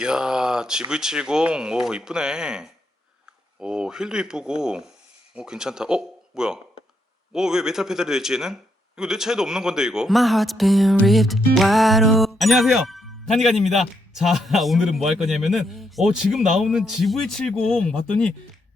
이야 GV70 오 이쁘네. 오 휠도 이쁘고. 오 괜찮다. 어 뭐야? 어왜 메탈 페달이 되지 얘는? 이거 내 차에도 없는 건데 이거? My heart's been ripped wide open. 안녕하세요. 간이간입니다. 자, 오늘은 뭐 할 거냐면은 어 지금 나오는 GV70 봤더니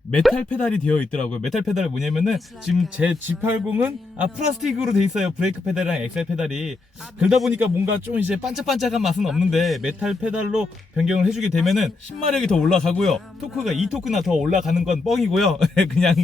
메탈 페달이 되어 있더라고요. 메탈 페달이 뭐냐면은 지금 제 G80은 아 플라스틱으로 돼 있어요. 브레이크 페달이랑 엑셀 페달이. 그러다 보니까 뭔가 좀 이제 반짝반짝한 맛은 없는데 메탈 페달로 변경을 해주게 되면은 신마력이 더 올라가고요. 토크가 2토크나 더 올라가는 건 뻥이고요. 그냥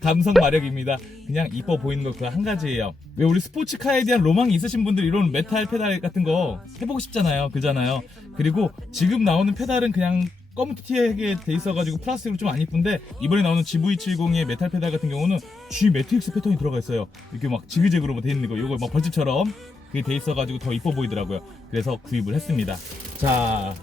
감성 마력입니다. 그냥 이뻐 보이는 거 그 한 가지예요. 왜 우리 스포츠카에 대한 로망이 있으신 분들 이런 메탈 페달 같은 거 해보고 싶잖아요. 그잖아요. 그리고 지금 나오는 페달은 그냥 검은티하게 돼 있어가지고 플라스틱으로 좀 안 이쁜데 이번에 나오는 GV70의 메탈 페달 같은 경우는 G 매트릭스 패턴이 들어가 있어요. 이렇게 막 지그재그로 뭐돼 있는 거, 이거 막 벌집처럼 그게 돼 있어가지고 더 이뻐 보이더라고요. 그래서 구입을 했습니다. 자,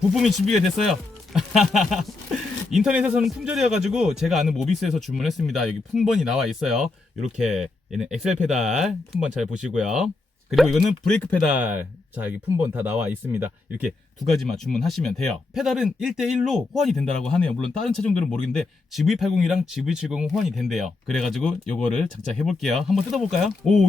부품이 준비가 됐어요. 인터넷에서는 품절이어가지고 제가 아는 모비스에서 주문했습니다. 여기 품번이 나와 있어요. 이렇게 얘는 엑셀 페달 품번 잘 보시고요. 그리고 이거는 브레이크 페달. 자, 여기 품번 다 나와 있습니다. 이렇게 두 가지만 주문하시면 돼요. 페달은 1대1로 호환이 된다라고 하네요. 물론 다른 차종들은 모르겠는데 GV80이랑 GV70은 호환이 된대요. 그래가지고 요거를 장착해 볼게요. 한번 뜯어볼까요? 오,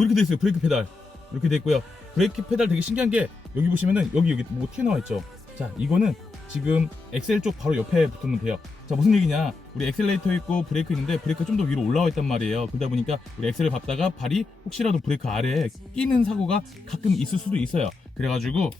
이렇게 돼 있어요. 브레이크 페달. 이렇게 돼 있고요. 브레이크 페달 되게 신기한 게 여기 보시면은 여기 여기 뭐 튀어나와 있죠. 자, 이거는 지금 엑셀 쪽 바로 옆에 붙으면 돼요. 자, 무슨 얘기냐? 우리 엑셀레이터 있고 브레이크 있는데 브레이크 좀 더 위로 올라와 있단 말이에요. 그러다 보니까 우리 엑셀을 밟다가 발이 혹시라도 브레이크 아래에 끼는 사고가 가끔 있을 수도 있어요. 그래가지고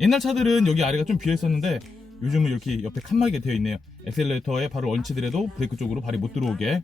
옛날 차들은 여기 아래가 좀 비어 있었는데 요즘은 이렇게 옆에 칸막이가 되어 있네요. 엑셀레이터에 발을 얹히더라도 브레이크 쪽으로 발이 못 들어오게.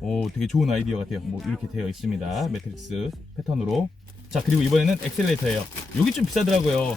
오, 되게 좋은 아이디어 같아요. 뭐 이렇게 되어 있습니다. 매트릭스 패턴으로. 자, 그리고 이번에는 엑셀레이터예요. 여기 좀 비싸더라고요.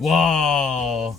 와.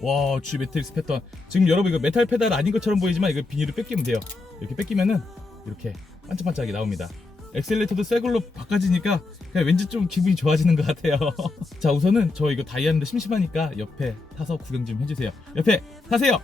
와, G 매트릭스 패턴. 지금 여러분 이거 메탈 페달 아닌 것처럼 보이지만 이거 비닐을 뺏기면 돼요. 이렇게 뺏기면은 이렇게 반짝반짝하게 나옵니다. 엑셀레이터도 새 걸로 바꿔지니까 그냥 왠지 좀 기분이 좋아지는 것 같아요. 자, 우선은 저 이거 다이아인데 심심하니까 옆에 타서 구경 좀 해주세요. 옆에 타세요.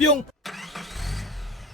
뿅.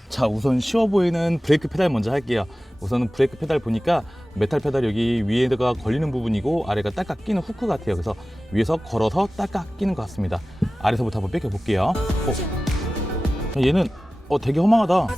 자, 우선 쉬워 보이는 브레이크 페달 먼저 할게요. 우선은 브레이크 페달 보니까 메탈 페달 여기 위에다가 걸리는 부분이고 아래가 딱딱 끼는 후크 같아요. 그래서 위에서 걸어서 딱딱 끼는 것 같습니다. 아래서부터 한번 뺏겨 볼게요. 어. 얘는 어 되게 허망하다.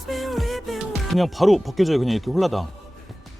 그냥 바로 벗겨져요. 그냥 이렇게 홀라당.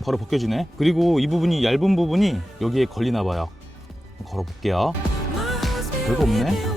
바로 벗겨지네. 그리고 이 부분이 얇은 부분이 여기에 걸리나 봐요. 걸어 볼게요. 별거 없네.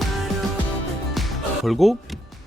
걸고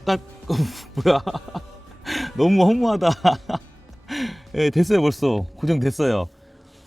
딱 어, 뭐야? 너무 허무하다. 예, 됐어요 벌써 고정됐어요.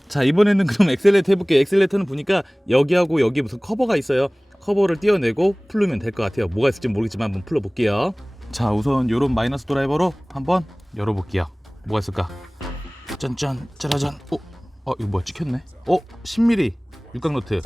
자 이번에는 그럼 엑셀레이터 해볼게요. 엑셀레이터는 보니까 여기하고 여기 무슨 커버가 있어요. 커버를 띄어내고 풀르면 될 것 같아요. 뭐가 있을지 모르겠지만 한번 풀어볼게요. 자 우선 요런 마이너스 드라이버로 한번 열어볼게요. 뭐가 있을까? 짠짠 짜라잔. 어, 어 이거 뭐야 찍혔네. 어 10mm 육각노트.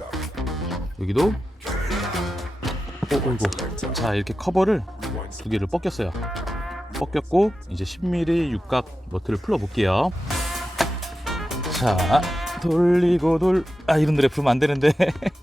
여기도. 어, 어 이거. 자 이렇게 커버를 두 개를 벗겼어요. 벗겼고 이제 10mm 육각 너트를 풀어 볼게요. 자 돌리고 돌 아 이런 노래 부르면 안 되는데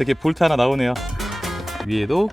저렇게 볼트 하나 나오네요. 위에도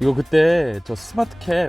이거 그때 저 스마트캡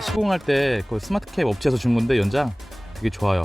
시공할 때 그 스마트캡 업체에서 준 건데 연장 되게 좋아요.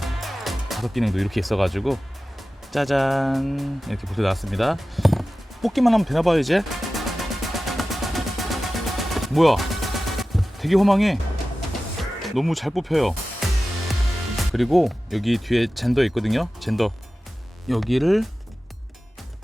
다섯 기능도 이렇게 있어가지고 짜잔 이렇게 볼트 나왔습니다. 뽑기만 하면 되나 봐요 이제. 뭐야? 되게 허망해. 너무 잘 뽑혀요. 그리고 여기 뒤에 젠더 있거든요. 젠더 여기를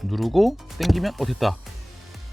누르고 당기면 어 됐다.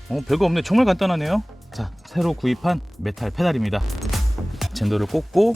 어 별거 없네. 정말 간단하네요. 자 새로 구입한 메탈 페달입니다. 젠더를 꽂고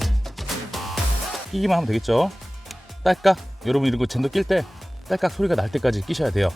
끼기만 하면 되겠죠. 딸깍 여러분 이런 거 젠더 낄 때 딸깍 소리가 날 때까지 끼셔야 돼요.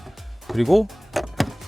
그리고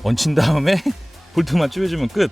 얹힌 다음에 볼트만 쪼개주면 끝.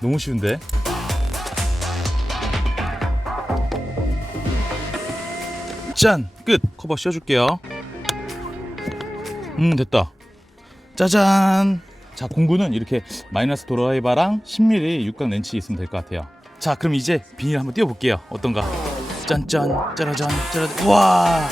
너무 쉬운데? 짠! 끝! 커버 씌워줄게요. 음, 됐다. 짜잔! 자, 공구는 이렇게 마이너스 드라이버랑 10mm 육각 렌치 있으면 될 것 같아요. 자, 그럼 이제 비닐 한번 띄워볼게요. 어떤가? 짠짠, 짜라잔, 짜라잔. 와!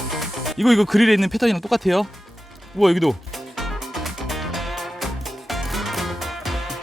이거, 이거 그릴에 있는 패턴이랑 똑같아요. 우와, 여기도.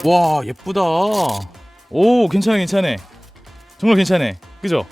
와 예쁘다 오 괜찮아 괜찮아 정말 괜찮아 그죠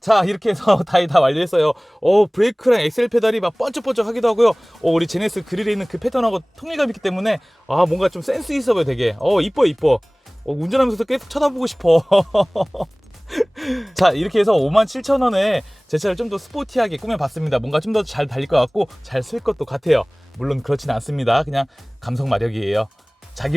자 이렇게 해서 다이 다 완료했어요. 어 브레이크랑 엑셀 페달이 막 번쩍번쩍 하기도 하고요. 어 우리 제네스 그릴에 있는 그 패턴하고 통일감 있기 때문에 아 뭔가 좀 센스 있어 보여 되게. 어 이뻐 이뻐. 어, 운전하면서도 계속 쳐다보고 싶어. 자 이렇게 해서 57,000원에 제 차를 좀 더 스포티하게 꾸며봤습니다. 뭔가 좀 더 잘 달릴 것 같고 잘 쓸 것도 같아요. 물론 그렇진 않습니다. 그냥 감성 마력이에요 자기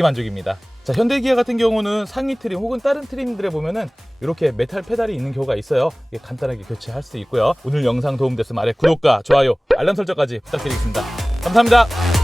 만족입니다. 자 현대 기아 같은 경우는 상위 트림 혹은 다른 트림들에 보면은 이렇게 메탈 페달이 있는 경우가 있어요. 간단하게 교체할 수 있고요. 오늘 영상 도움됐으면 아래 구독과 좋아요 알람 설정까지 부탁드리겠습니다. 감사합니다